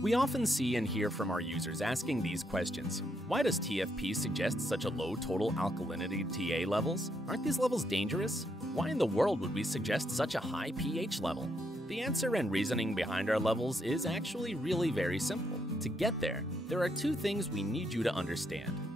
We often see and hear from our users asking these questions. Why does TFP suggest such a low total alkalinity TA levels? Aren't these levels dangerous? Why in the world would we suggest such a high pH level? The answer and reasoning behind our levels is actually really very simple. To get there, there are two things we need you to understand.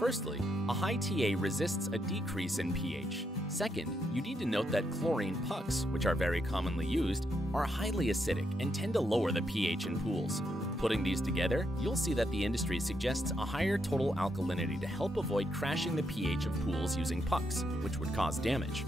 Firstly, a high TA resists a decrease in pH. Second, you need to note that chlorine pucks, which are very commonly used, are highly acidic and tend to lower the pH in pools. Putting these together, you'll see that the industry suggests a higher total alkalinity to help avoid crashing the pH of pools using pucks, which would cause damage.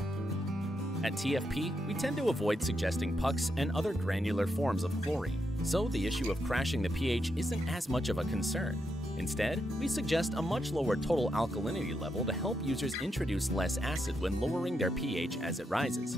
At TFP, we tend to avoid suggesting pucks and other granular forms of chlorine, so the issue of crashing the pH isn't as much of a concern. Instead, we suggest a much lower total alkalinity level to help users introduce less acid when lowering their pH as it rises.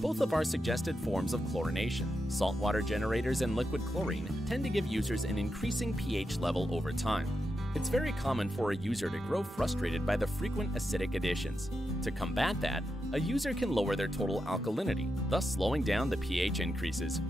Both of our suggested forms of chlorination, saltwater generators and liquid chlorine, tend to give users an increasing pH level over time. It's very common for a user to grow frustrated by the frequent acidic additions. To combat that, a user can lower their total alkalinity, thus slowing down the pH increases.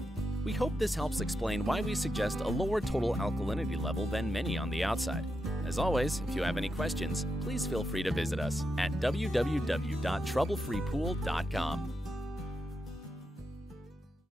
We hope this helps explain why we suggest a lower total alkalinity level than many on the outside. As always, if you have any questions, please feel free to visit us at www.troublefreepool.com.